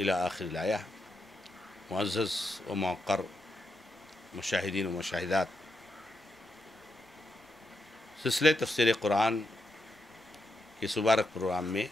इला आखिर आया मुअज़्ज़ज़ व मौक़र मुशाहिदीन व मुशाहिदात सिलसिले तफसीर कुरान के सुबारक प्रोग्राम में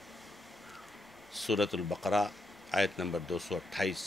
सूरतुल आयत नंबर 228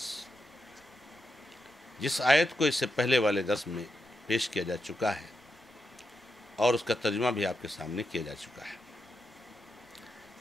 जिस आयत को इससे पहले वाले दस में पेश किया जा चुका है और उसका तर्जुमा भी आपके सामने किया जा चुका है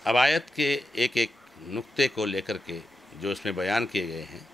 अब आयत के एक एक नुक्ते को लेकर के जो इसमें बयान किए गए हैं,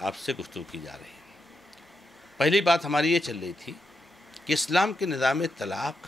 आपसे गुफ्तु की जा रही है। पहली बात हमारी ये चल रही थी कि इस्लाम के निज़ाम तलाक़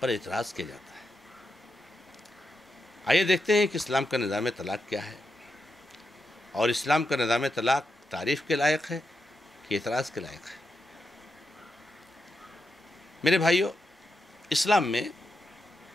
पर एतराज़ किया जाता है। आइए देखते हैं कि इस्लाम का निज़ाम तलाक़ क्या है और इस्लाम का निज़ाम तलाक़ तारीफ़ के लायक है कि एतराज़ के लायक है। मेरे भाइयों, इस्लाम में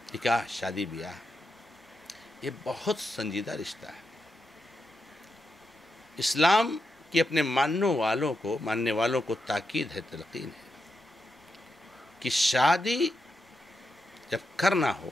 निकाह, शादी ब्याह, ये बहुत संजीदा रिश्ता है। इस्लाम की अपने मानने वालों को, मानने वालों को ताकीद है, तलकीन है कि शादी जब करना हो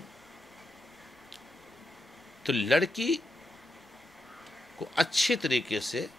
तो लड़की को अच्छे तरीके से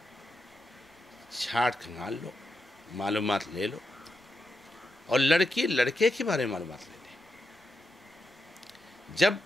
छाट खंगाल लो मालूम ले लो, और लड़की लड़के के बारे में मालूम ले ले। जब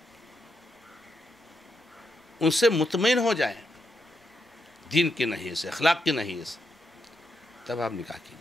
उनसे मुतमिन हो जाए दीन की नहीं से अखलाक की नहीं से तब आप निकाह कीजिए।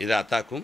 इदाताकुम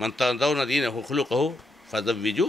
मन तदौ नदीन हखलुक हो फजविजो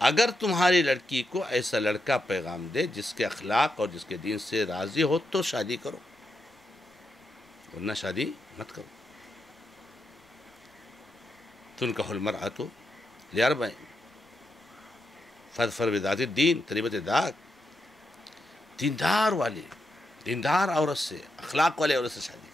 अगर तुम्हारी लड़की को ऐसा लड़का पैगाम दे जिसके अखलाक और जिसके दीन से राज़ी हो तो शादी करो। वरना शादी मत करो। तुन का हलमर आतो लियार बाई फजफर विदात दीन, तरीबत दाग। दीनदार वाली, दीनदार औरत से, अखलाक वाले औरत से शादी।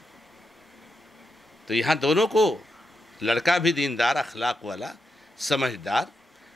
तो यहाँ दोनों को, लड़का भी दीनदार, अखलाक वाला, समझदार,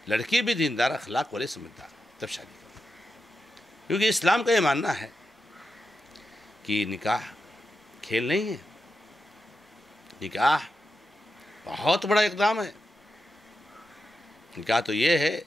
लड़की भी दीनदार, अखलाक वाले, समझदार, तब शादी करो। क्योंकि इस्लाम का ये मानना है कि निकाह खेल नहीं है। निकाह बहुत बड़ा इकदाम है। निकाह तो ये है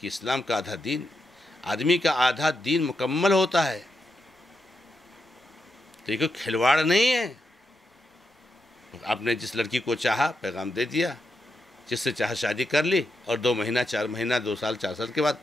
कि इस्लाम का आधा दीन आदमी का आधा दिन मुकम्मल होता है। तो ये कोई खिलवाड़ नहीं है। आपने जिस लड़की को चाहा, पैगाम दे दिया। जिससे चाह, शादी कर ली और दो महीना, चार महीना, दो साल, चार साल के बाद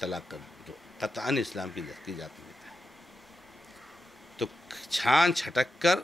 तलाक कर दो। कतान इस्लाम की जाती देता है तो छान छटक कर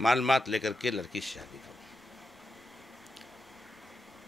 मालूमात लेकर के लड़की शादी करो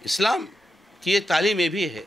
इस्लाम की ये तालीम ये भी है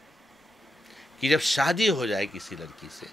कि जब शादी हो जाए किसी लड़की से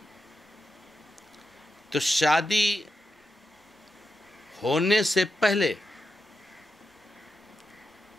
तो शादी होने से पहले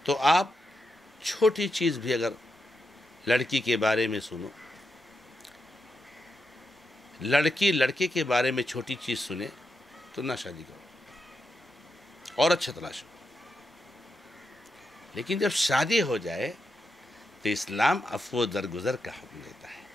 तो आप छोटी चीज़ भी अगर लड़की के बारे में सुनो, लड़की लड़के के बारे में छोटी चीज़ सुने तो ना शादी करो। और अच्छा तलाशो लेकिन जब शादी हो जाए तो इस्लाम अफव दरगुजर का हुक्म देता है।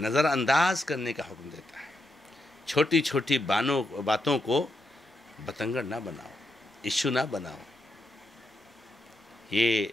नज़रअंदाज करने का हुक्म देता है। छोटी छोटी बानों, बातों को बतंगड़ ना बनाओ इशू ना बनाओ। ये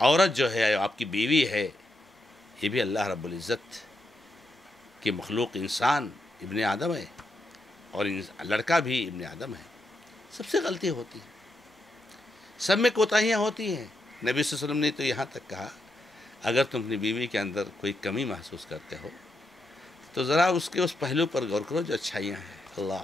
औरत जो है, आपकी बीवी है, ये भी अल्लाह रब्बुल इज़्ज़त की मखलूक इंसान इब्ने आदम है और लड़का भी इब्ने आदम है। सबसे गलती होती है। सब में कोताहियाँ होती हैं। नबी वसल्लम ने तो यहाँ तक कहा अगर तुम अपनी बीवी के अंदर कोई कमी महसूस करते हो तो ज़रा उसके उस पहलू पर गौर करो जो अच्छाइयाँ हैं। अल्लाह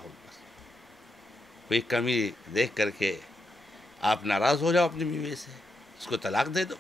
कोई कमी देख करके आप नाराज़ हो जाओ अपनी बीवी से, उसको तलाक दे दो।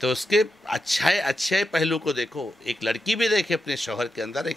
तो उसके अच्छाए अच्छे पहलू को देखो। एक लड़की भी देखे अपने शोहर के अंदर, एक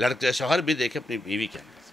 लड़के, शोहर भी देखे अपनी बीवी के अंदर।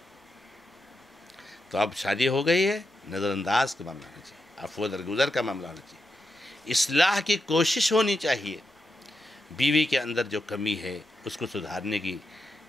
तो अब शादी हो गई है, नज़रअंदाज का मामला होना चाहिए। अफव दरगुजर का मामला होना चाहिए। इसलाह की कोशिश होनी चाहिए। बीवी के अंदर जो कमी है, उसको सुधारने की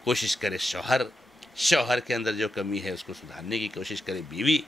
कोशिश करे शौहर। शौहर के अंदर जो कमी है, उसको सुधारने की कोशिश करे बीवी।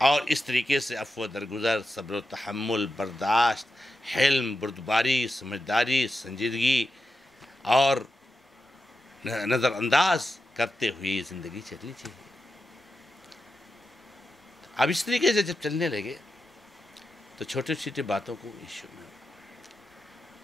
और इस तरीके से अफव दरगुजर, सब्र तहमुल बर्दाश्त, हिल्म, बुरदबारी, समझदारी, संजीदगी और नज़रअंदाज करते हुए ज़िंदगी चलनी चाहिए। अब इस तरीके से जब चलने लगे तो छोटे छोटे बातों को इशू में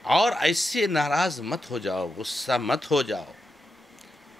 और ऐसे नाराज़ मत हो जाओ, गुस्सा मत हो जाओ।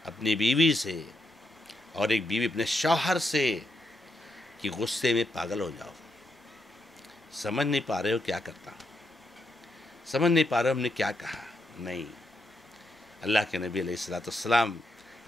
अपनी बीवी से और एक बीवी अपने शौहर से कि गुस्से में पागल हो जाओ। समझ नहीं पा रहे हो क्या करता समझ नहीं पा रहे हमने क्या कहा? नहीं। अल्लाह के नबी सलाम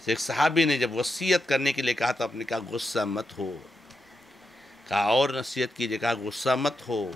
से एक सहाबी ने जब वसीयत करने के लिए कहा तो आपने कहा, गुस्सा मत हो। कहा, और नसीहत कीजिए। कहा, गुस्सा मत हो,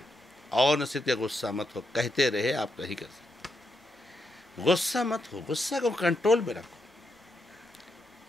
और नसीहत का गुस्सा मत हो। कहते रहे, आप नहीं कर सकते। गुस्सा मत हो, गुस्सा को कंट्रोल में रखो।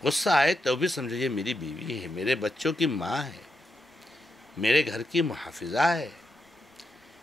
गुस्सा आए तो भी समझो, ये मेरी बीवी है, मेरे बच्चों की माँ है, मेरे घर की मुहाफिजा है।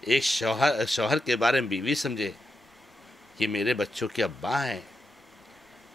एक शौहर शौहर के बारे में बीवी समझे कि मेरे बच्चों के अब्बा हैं।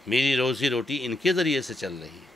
मेरी रोज़ी रोटी इनके ज़रिए से चल रही है।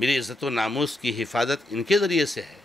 मेरी इज़्ज़त व नामूस की हिफाजत इनके ज़रिए से है।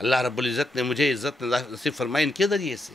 अल्लाह रब्बुल इज़्ज़त ने मुझे इज़्ज़त नसीब फरमाई इनके ज़रिए से।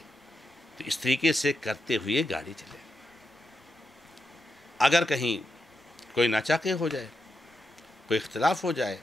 तो इस तरीके से करते हुए गाड़ी चले। अगर कहीं कोई नाचाके हो जाए, कोई इख्तलाफ हो जाए,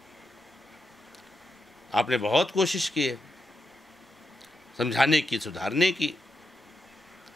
आपने बहुत कोशिश की है, समझाने की, सुधारने की,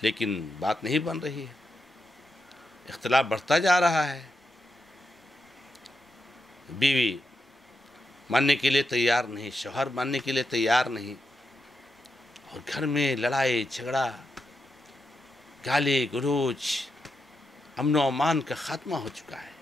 लेकिन बात नहीं बन रही है। इख्तलाफ बढ़ता जा रहा है। बीवी मानने के लिए तैयार नहीं, शोहर मानने के लिए तैयार नहीं। और घर में लड़ाई, झगड़ा, गाली गलोच अमन अमान का ख़ात्मा हो चुका है।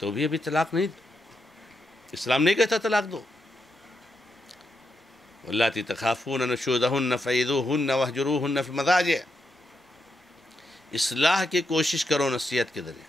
तो भी अभी तलाक नहीं, इस्लाम नहीं कहता तलाक दो। अल्लाती तखाफून नशूदहन फ़ैदूहन वहजरूहन मजाज इसलाह की कोशिश करो नसीहत के ज़रिए।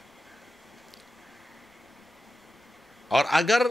और अगर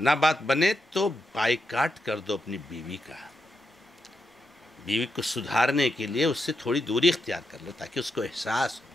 ना बात बने तो बाइकाट कर दो अपनी बीवी का। बीवी को सुधारने के लिए उससे थोड़ी दूरी इख्तियार कर लो ताकि उसको एहसास हो।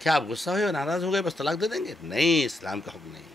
क्या आप गुस्सा हुए नाराज़ हो गए, बस तलाक दे देंगे? नहीं, इस्लाम का हुक्म नहीं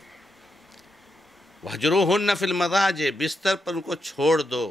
वजरो न फिल मजाज बिस्तर पर उनको छोड़ दो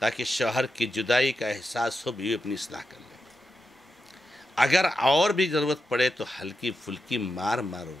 ताकि शहर की जुदाई का एहसास हो, बीवी अपनी असलाह कर ले। अगर और भी ज़रूरत पड़े तो हल्की फुल्की मार मारो।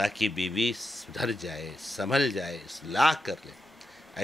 ताकि बीवी सुधर जाए, संभल जाए इसलाह कर ले।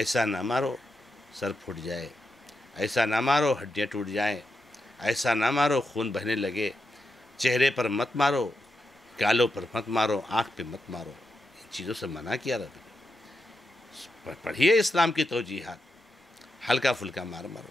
ऐसा ना मारो, सर फूट जाए। ऐसा ना मारो, हड्डियाँ टूट जाएँ। ऐसा ना मारो, खून बहने लगे। चेहरे पर मत मारो, गालों पर मत मारो, आँख पे मत मारो। इन चीज़ों से मना किया रबी पढ़िए इस्लाम की तोजीहत हल्का फुल्का मार मारो।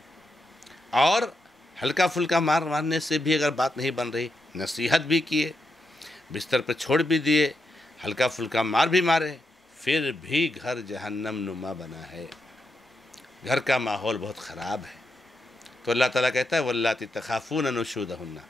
और हल्का फुल्का मार मारने से भी अगर बात नहीं बन रही, नसीहत भी किए, बिस्तर पर छोड़ भी दिए हल्का फुल्का मार भी मारे, फिर भी घर जहन्नम नुमा बना है। घर का माहौल बहुत ख़राब है। तो अल्लाह ताला कहता है, वल्लाती तखाफून नशूदहन्ना।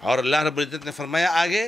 और अल्लाह रब्ज़त ने फरमाया आगे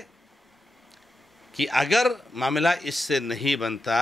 कि अगर मामला इससे नहीं बनता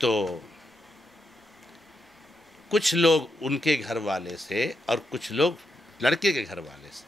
तो कुछ लोग उनके घर वाले से और कुछ लोग लड़के के घर वाले से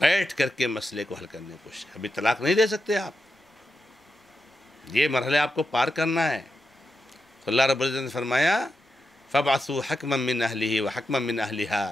बैठ करके मसले को हल करने की कोशिश अभी तलाक नहीं दे सकते आप। ये मरहले आपको पार करना है। तो अल्लाह रब्ज़त ने फरमाया, फ़बासू हकम मिन अहली व हकम मिन अहलिहा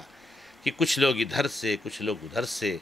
कि कुछ लोग इधर से, कुछ लोग उधर से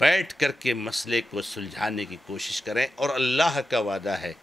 बैठ कर के मसले को सुलझाने की कोशिश करें। और अल्लाह का वादा है,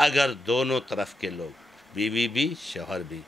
अगर दोनों तरफ़ के लोग, बीवी भी, शोहर भी।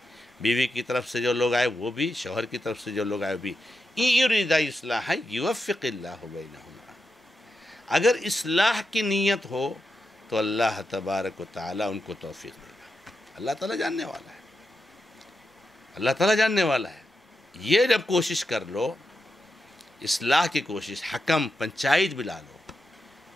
बीवी की तरफ़ से जो लोग आए, वो भी, शोहर की तरफ़ से जो लोग आए भी। ईदा इसलाह युफ़िल्ला अगर इसलाह की नीयत हो तो अल्लाह तबारक ताली उनको तोफ़ी देगा। अल्लाह ताला जानने वाला है। अल्लाह ताला जानने वाला है। ये जब कोशिश कर लो, इसलाह की कोशिश, हकम, पंचायत बुला लो,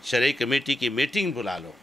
शरय कमेटी की मीटिंग बुला लो,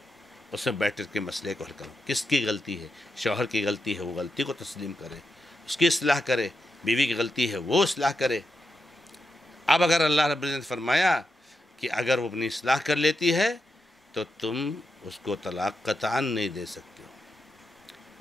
उसमें बैठ के मसले को हल करो। किसकी गलती है? शोहर की गलती है, वो गलती को तस्लीम करे। उसकी असलाह करे, बीवी की गलती है, वो असलाह करे। अब अगर अल्लाह रब ने फरमाया कि अगर वो अपनी असलाह कर लेती है तो तुम उसको तलाक कतान नहीं दे सकते हो।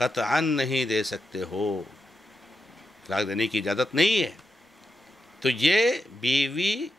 कतान नहीं दे सकते हो। तलाक देने की इजाज़त नहीं है। तो ये बीवी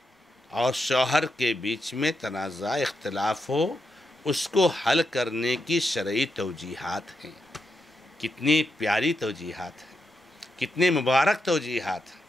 और शौहर के बीच में तनाज़ा, इख्तलाफ हो, उसको हल करने की शरई तोजीहत हैं। कितनी प्यारी तोजीहत हैं। कितने मुबारक तोजीहत हैं।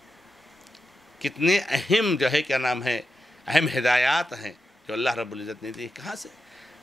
कितने अहम जो है, क्या नाम है, अहम हिदायत हैं जो अल्लाह रब्बुल इज़्ज़त ने दी कहाँ से?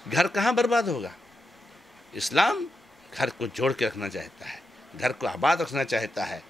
घर कहाँ बर्बाद होगा? इस्लाम घर को जोड़ के रखना चाहता है, घर को आबाद रखना चाहता है,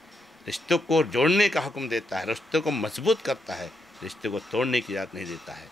रिश्तों को जोड़ने का हुक्म देता है, रिश्तों को मज़बूत करता है, रिश्ते को तोड़ने की याद नहीं देता है।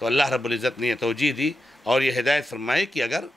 तो अल्लाह रब्बुल इज़्ज़त ने तोजी दी और यह हिदायत फरमाई कि अगर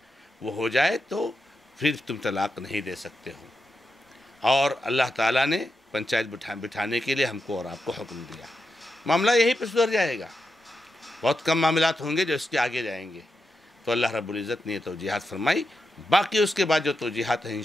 वो हो जाए तो फिर तुम तलाक नहीं दे सकते हो। और अल्लाह ताला ने पंचायत बिठा, बिठाने के लिए हमको और आपको हुक्म दिया। मामला यहीं पर सुधर जाएगा। बहुत कम मामला होंगे जो इसके आगे जाएँगे। तो अल्लाह रब्बुल इज़्ज़त ने तो जिहाद फरमाई। बाकी उसके बाद जो तो जिहाद है इन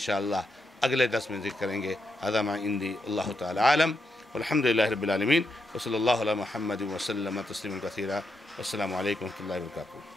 अगले दस में ज़िक्र करेंगे। अदमा इंदी अल्लाह तालम अलहमदिल्ला रबालमीन वसल महमद वसलम तस्लीम कसीरा। वरहमल वर्क